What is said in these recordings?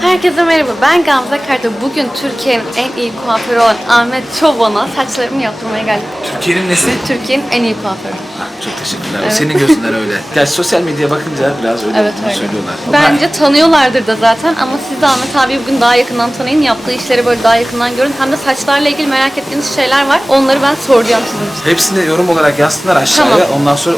Herkese merhaba, ben Gamze Karta. Bugün Türkiye'nin en iyi kuaförü olan Ahmet Çoban'a saçlarımı yaptırmaya geldim. Türkiye'nin nesi? Türkiye'nin en iyi kuaförü. Ha, çok teşekkürler. O senin gözünden öyle. Gerçi sosyal medyaya bakınca biraz öyle Evet öyle. söylüyorlar. Bence tanıyorlardır da zaten ama siz de Ahmet abi bugün daha yakından tanıyın. Yaptığı işleri böyle daha yakından görün. Hem de saçlarla ilgili merak ettiğiniz şeyler var. Onları ben soracağım sizin için. Hepsini yorum olarak yazsınlar aşağıya. Tamam. Ondan sonra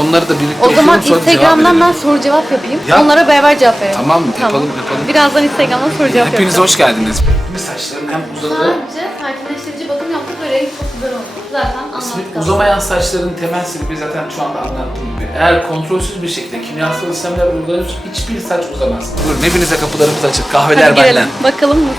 onları da birlikte O zaman Instagram'dan ben soru cevap yapayım. Yap. Onlara beraber cevap verelim. Tamam, yapalım, yapalım. Birazdan Instagram'dan soru cevap Hepiniz yapacağım. hoş geldiniz. Saçlarım hem uzadı. Sadece sakinleştirici bakım yaptık ve renk çok güzel oldu. Zaten anlattık. uzamayan saçların temel sebebi zaten şu anda anlattığım gibi. Eğer kontrolsüz bir şekilde kimyasal işlemler uygulanırsa hiçbir saç uzamaz. Buyurun hepinize kapılarımız açık. Kahveler Hadi girelim. benden. Bakalım mı?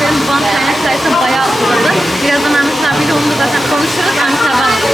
Benim bant kaynak sayesinde bayağı uzadı. Birazdan Ahmet abiyle onu da zaten konuşuruz. Ahmet abi.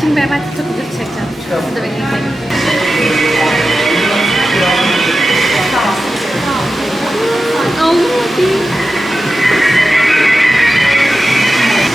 Şimdi beraber TikTok videosu çekeceğim. Siz de beni izleyin.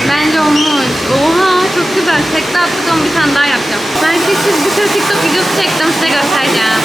Bence olmuş. Oha çok güzel. Tekte attık ama bir tane daha yapacağım. Ben siz bir sürü TikTok videosu çektim size göstereceğim.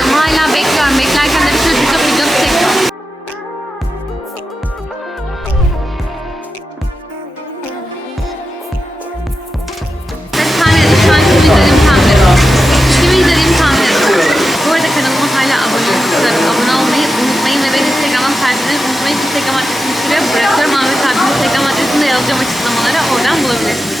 Şuraya bırakıyorum. Ahmet abinin Instagram adresini de yazacağım açıklamalara. Oradan bulabilirsiniz.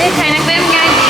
Ve kaynaklarım geldi.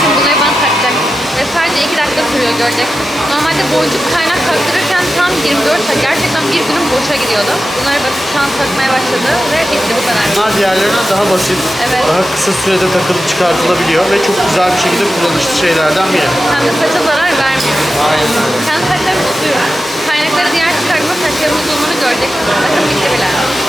Şimdi bunları bana takacak. Ve sadece 2 dakika sürüyor göreceksiniz. Normalde boncuk kaynak taktırırken tam 24 saat. Gerçekten bir günüm boşa gidiyordu. Bunları bakın şu an takmaya başladı ve bitti bu kadar. Bunlar diğerlerinden daha basit, Evet. daha kısa sürede takılıp çıkartılabiliyor ve çok güzel bir şekilde kullanışlı şeylerden biri. Hem de saça zarar vermiyor. Aynen. Kendi saçlarımı tutuyorum. Kaynakları diğer çıkartma saçlarımın uzunluğunu göreceksiniz. Bakın bitti bile. Bir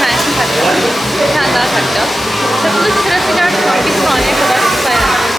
tanesini takacağız. Bir tane daha takacağız. Takılış sırası gerçekten bir saniye kadar yani.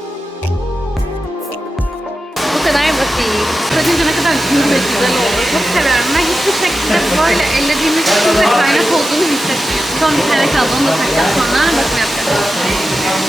Bu kadar basit. Takınca ne kadar gür ve güzel oldu. Çok seviyorum. Ben hiçbir şekilde böyle ellediğimiz için de kaynak olduğunu hissetmiyorum. Son bir tane kaldı. Onu da takacağız. Sonra bakım yapacağız.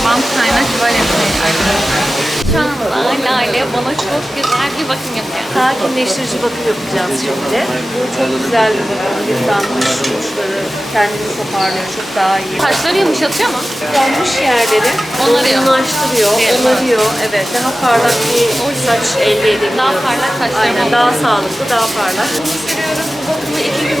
Bant kaynak böyle bir şey arkadaşlar. Şu anda Lale bana çok güzel bir bakım yapıyor. Sakinleştirici bakım yapacağız şimdi. Bu çok güzel bir bakım. Yıpranmış uçları kendini toparlıyor. Çok daha iyi. Saçları yumuşatıyor mu? Yanmış yerleri Onarıyor. onarıyor, Evet. onarıyor. Evet, daha parlak bir saç elde edebiliyoruz. Daha parlak saçlarım Aynen, daha sağlıklı, daha parlak. Bunu sürüyoruz. Bu bakımı iki gün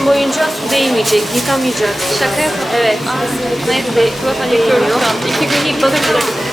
boyunca su değmeyecek, yıkamayacaksın. Şaka yapıyorum. Evet, Neyse, de zaten yıkıyoruz şu an. İki gün İlk bakım.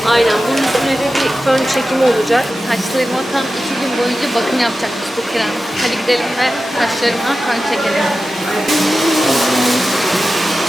Aynen, bunun üstüne de bir fön çekimi olacak. Saçlarıma tam iki gün boyunca bakım yapacakmış bu krem. Hadi gidelim ve saçlarıma fön çekelim.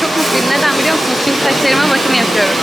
Çok mutluyum. Neden biliyor musunuz? Çünkü saçlarıma bakım yapıyorum.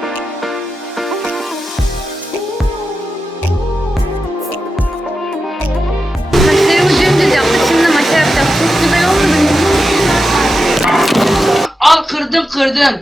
Saçlarımı dümdüz yaptık. Şimdi maşa yapacağız. Çok güzel olmadı mı? Al kırdım kırdım.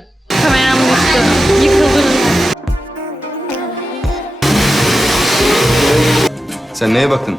Kameram düştü. Yıkıldım. Sen neye baktın?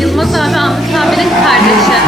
Yılmaz abi Ahmet abinin kardeşi.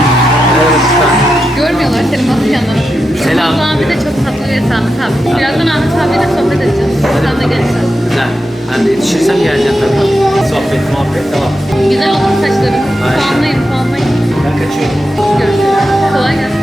Görmüyorlar seni yanına. Selam. Yılmaz abi de çok tatlı bir Ahmet abi. Birazdan Ahmet abiyle sohbet edeceğiz. Sen de gelirsen. Güzel. Ben de yetişirsem geleceğim tabii. Sohbet, muhabbet tamam. Güzel oldu saçların. Puanlayın puanlayın. Ben kaçıyorum. Görüşürüz. Kolay gelsin.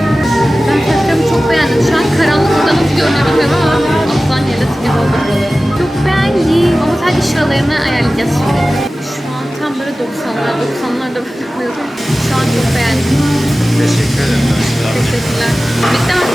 Ben saçlarımı çok beğendim. Şu an karanlıkta nasıl görünüyor bilmiyorum ama aslan yelesi gibi oldu. Çok beğendim. Sadece şuralarını ayarlayacağız şimdi. Şu an tam böyle 90'lar. 90'larda böyle koyuyordum. Şu an çok beğendim. Teşekkür ederim. Teşekkürler. Bitti mi?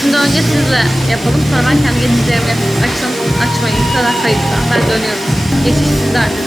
Şimdi önce sizle yapalım. Sonra ben kendi geçişlerimi yapayım. Açın, açmayın. Kadar kayıtta. Ben dönüyorum. Geçiş sizde artık.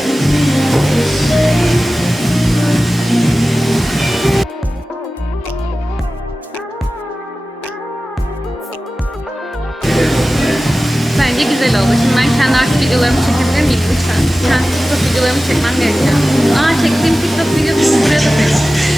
Güzel oldu. Şimdi ben kendi artık videolarımı çekebilir miyim lütfen? Kendi TikTok videolarımı çekmem gerekiyor. Aa çektiğim TikTok videosu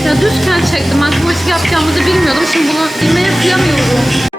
Ya düzken çektim. Ben kıvırcık yapacağımızı bilmiyordum. Şimdi bunu ilmeğe kıyamıyorum.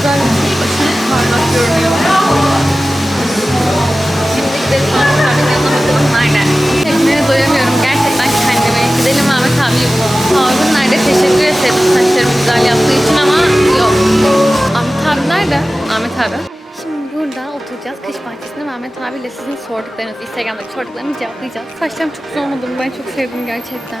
Oturacağız. Kış bahçesinde Mehmet abiyle sizin sorduklarınız, Instagram'daki sorduklarınızı cevaplayacağız. Saçlarım çok güzel olmadı mı? Ben çok sevdim gerçekten.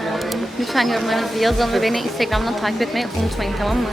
Lütfen yorumlarınızı yazın ve beni Instagram'dan takip etmeyi unutmayın tamam mı?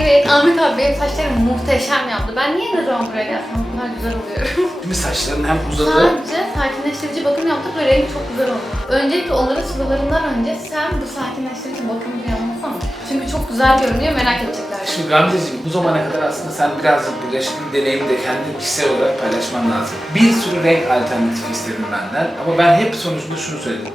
Evet, Ahmet abi benim saçlarım muhteşem yaptı. Ben niye ne zaman buraya gelsem bu kadar güzel oluyorum. Değil mi? Saçların hem uzadı. Sadece sakinleştirici bakım yaptık ve rengi çok güzel oldu. Öncelikle onların sorularından önce sen bu sakinleştirici bakımı bir anlatsana. Çünkü çok güzel görünüyor merak edecekler. Şimdi Gamzeciğim bu zamana kadar aslında sen birazcık bu yaşadığın deneyimi de kendi kişisel olarak paylaşman lazım. Bir sürü renk alternatifi istedim benden ama ben hep sonucunda şunu söyledim.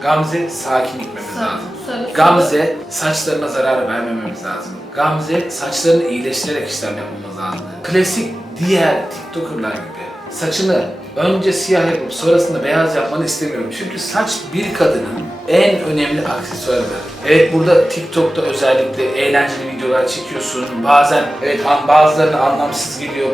Gamze sakin gitmemiz Sarı, lazım. sarı, Gamze saçlarına zarar vermememiz lazım. Gamze saçlarını iyileştirerek işlem yapmamız lazım. Klasik diğer TikToker'lar gibi saçını önce siyah yapıp sonrasında beyaz yapmanı istemiyorum. Çünkü saç bir kadının en önemli aksesuarıdır. Evet burada TikTok'ta özellikle eğlenceli videolar çekiyorsun. Bazen evet bazılarına anlamsız geliyor,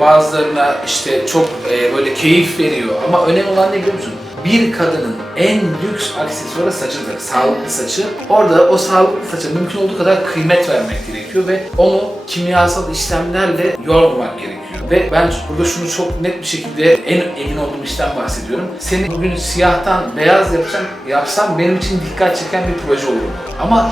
bazılarına işte çok e, böyle keyif veriyor. Ama önemli olan ne biliyor musun? Bir kadının en lüks aksesuarı saçıdır, sağlıklı saçı. Orada o sağlıklı saça mümkün olduğu kadar kıymet vermek gerekiyor ve onu kimyasal işlemlerle yormamak gerekiyor. Ve ben burada şunu çok net bir şekilde en emin olduğum işten bahsediyorum. Seni bugün siyahtan beyaz yapsam, yapsam benim için dikkat çeken bir proje olur. Ama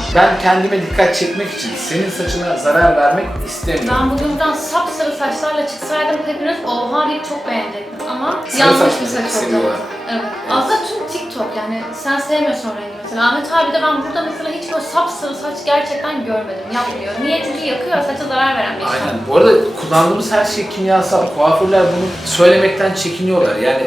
ben kendime dikkat çekmek için senin saçına zarar vermek istemiyorum. Ben bugün buradan sapsarı saçlarla çıksaydım hepiniz oha deyip çok beğenecektiniz ama Sarı yanlış bir saç oldu. Evet. Aslında tüm TikTok yani sen sevmiyorsun o mesela. Ahmet abi de ben burada hiç böyle sapsarı saç gerçekten görmedim. Yapmıyor. Niye? Çünkü yakıyor saça zarar veren bir işlem. Aynen. Bu arada kullandığımız her şey kimyasal. Kuaförler bunu söylemekten çekiniyorlar. Yani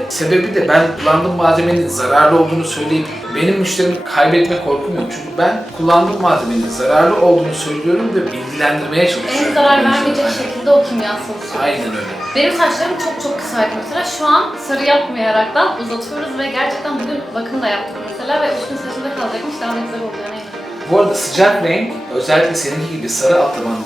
sebebi de ben kullandığım malzemenin zararlı olduğunu söyleyip benim müşterimi kaybetme korkum yok. Çünkü ben kullandığım malzemenin zararlı olduğunu söylüyorum ve bilgilendirmeye çalışıyorum. En zarar vermeyecek şekilde o kimyasal sürüyor. Aynen öyle. Benim saçlarım çok çok kısaydı mesela. Şu an sarı yapmayaraktan uzatıyoruz ve gerçekten bugün bakım da yaptık mesela ve üç gün saçımda kalacakmış daha da güzel olacağına. Bu arada sıcak renk özellikle seninki gibi sarı alt tabanlı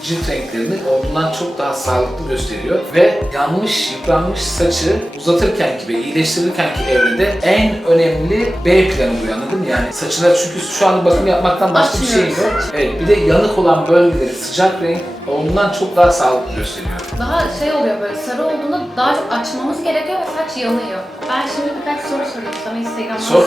cilt renklerini olduğundan çok daha sağlıklı gösteriyor ve yanmış, yıpranmış saçı uzatırkenki ve iyileştirirkenki evrede en önemli B planı oluyor anladın mı? Yani saçına çünkü şu anda bakım yapmaktan başka bir şey yok. Evet bir de yanık olan bölgeleri sıcak renk olduğundan çok daha sağlıklı gösteriyor. Daha şey oluyor böyle sarı olduğunda daha çok açmamız gerekiyor ve saç yanıyor. Ben şimdi birkaç soru sorayım sana Instagram'dan Sor tabii.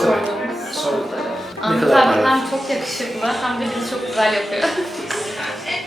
sorduğumuz Sor. soruları. Ahmet kadar abi hem çok yakışıklı hem de bizi çok güzel yapıyor.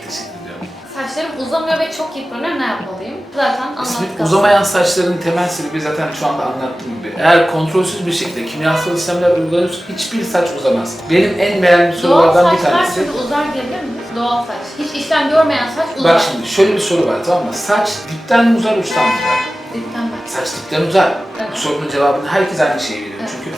Teşekkür ediyorum. Saçlarım uzamıyor ve çok yıpranıyor ne yapmalıyım? Zaten anlattık uzamayan saçların temel sebebi zaten şu anda anlattığım gibi. Eğer kontrolsüz bir şekilde kimyasal işlemler uygulanırsa hiçbir saç uzamaz. Benim en beğendiğim Doğal sorulardan bir saç her tanesi. türlü uzar diyebilir miyiz? Doğal saç. Hiç işlem görmeyen saç uzar. Bak şimdi şöyle bir soru var tamam mı? Saç dipten mi uzar uçtan mı uzar? Dipten bak. Saç dipten uzar. Evet. Bu sorunun cevabını herkes aynı şeyi veriyor. Evet. Çünkü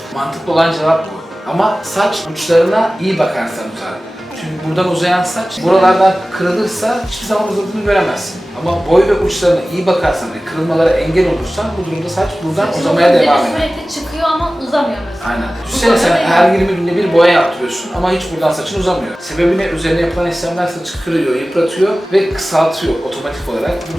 mantıklı olan cevap bu. Ama saç uçlarına iyi bakarsan uzar. Çünkü buradan uzayan saç buralardan kırılırsa hiçbir zaman uzadığını göremezsin. Ama boy ve uçlarına iyi bakarsan ve kırılmalara engel olursan bu durumda saç buradan Saçın uzamaya devam eder. Sürekli çıkıyor ama uzamıyor mesela. Aynen. Düşünsene sen her değil. 20 günde bir boya yaptırıyorsun ama hiç buradan saçın uzamıyor. Sebebi ne? Üzerine yapılan işlemler saçı kırıyor, yıpratıyor ve kısaltıyor otomatik olarak. Bu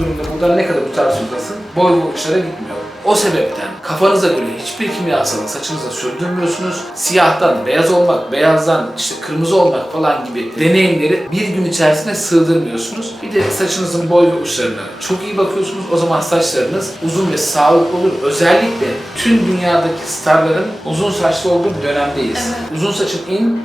durumda buradan ne kadar uzarsın uzasın boy ve uçlara gitmiyor. O sebepten kafanıza göre hiçbir kimyasalı saçınıza sürdürmüyorsunuz. Siyahtan beyaz olmak, beyazdan işte kırmızı olmak falan gibi deneyimleri bir gün içerisinde sığdırmıyorsunuz. Bir de saçınızın boy ve uçlarına çok iyi bakıyorsunuz. O zaman saçlarınız uzun ve sağlıklı olur. Özellikle tüm dünyadaki starların uzun saçlı olduğu bir dönemdeyiz. Evet. Uzun saçın in,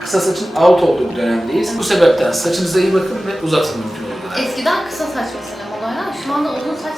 kısa saçın out olduğu bir dönemdeyiz. Bu sebepten saçınıza iyi bakın ve uzatın mümkün olduğu kadar. Eskiden kısa saç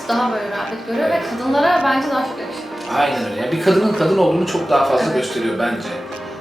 daha böyle rağbet görüyor ve kadınlara bence daha çok yakışıyor. Aynen öyle. Yani bir kadının kadın olduğunu çok daha fazla Evet. gösteriyor bence.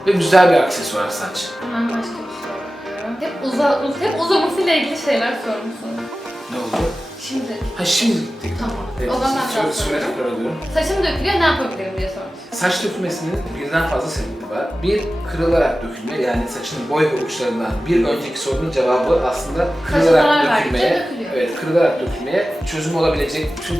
Ve güzel bir aksesuar saç. Hemen başka bir soru bakıyorum. Hep, uza, uz- hep uzamasıyla ilgili şeyler sormuşsunuz. Ne oldu? Şimdi Ha şimdi tamam. Evet, O zaman ben tekrar alıyorum. Saçım dökülüyor ne yapabilirim diye sormuş. Saç dökülmesinin birden fazla sebebi var. Bir, kırılarak dökülme yani saçının boy ve uçlarından bir önceki sorunun cevabı aslında kırılarak verdikçe dökülmeye, dökülüyor. Evet kırılarak dökülmeye çözüm olabilecek tüm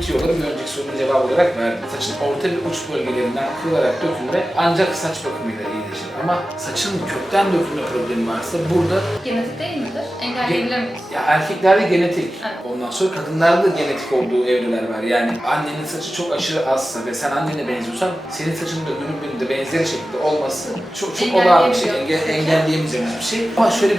tiyoları bir önceki sorunun cevabı olarak verdim. Saçın orta ve uç bölgelerinden kırılarak dökülme ancak saç bakımıyla iyileşir. Ama saçın kökten dökülme problemi varsa burada Genetik değil midir? Engelleyebilir miyiz? ya erkeklerde genetik. Evet. Ondan sonra kadınlarda da genetik olduğu evreler var. Yani annenin saçı çok aşırı azsa ve sen annene benziyorsan senin saçının da günün birinde benzeri şekilde olması çok çok olağan bir şey. Enge, engelleyemeyeceğimiz bir şey. Ama şöyle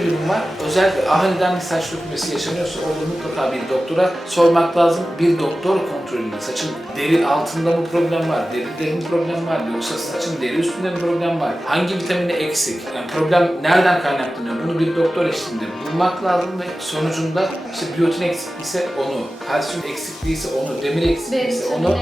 bir durum var. Özellikle aniden bir saç dökülmesi yaşanıyorsa orada mutlaka bir doktora sormak lazım. Bir doktor kontrolünde saçın deri altında mı problem var, deride mi problem var yoksa saçın deri üstünde mi problem var, hangi vitamini eksik, yani problem nereden kaynaklanıyor bunu bir doktor eşliğinde bulmak lazım ve sonucunda işte biyotin eksikliğiyse onu, kalsiyum eksikliğiyse onu, demir eksikliğiyse B onu,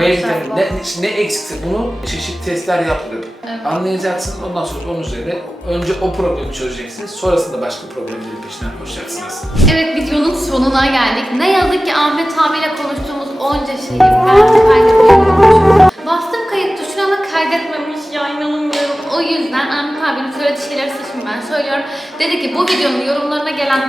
B vitamini ne, ne eksikse bunu çeşitli testler yaptırıp Evet. anlayacaksınız. Ondan sonra onun üzerine önce o problemi çözeceksiniz. Sonrasında başka problemlerin peşinden koşacaksınız. Evet videonun sonuna geldik. Ne yazık ki Ahmet abiyle konuştuğumuz onca şeyi ben kaydetmeyi Bastım kayıt tuşuna ama kaydetmemiş ya inanamıyorum. O yüzden Ahmet abinin söylediği şeyleri seçim ben söylüyorum. Dedi ki bu videonun yorumlarına gelen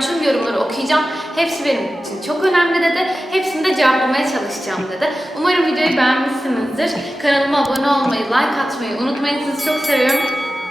tüm yorumları okuyacağım. Hepsi benim için çok önemli dedi. Hepsini de cevaplamaya çalışacağım dedi. Umarım videoyu beğenmişsinizdir. Kanalıma abone olmayı, like atmayı unutmayın. Sizi çok seviyorum.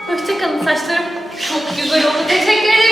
Hoşçakalın saçlarım çok güzel oldu. Teşekkür ederim.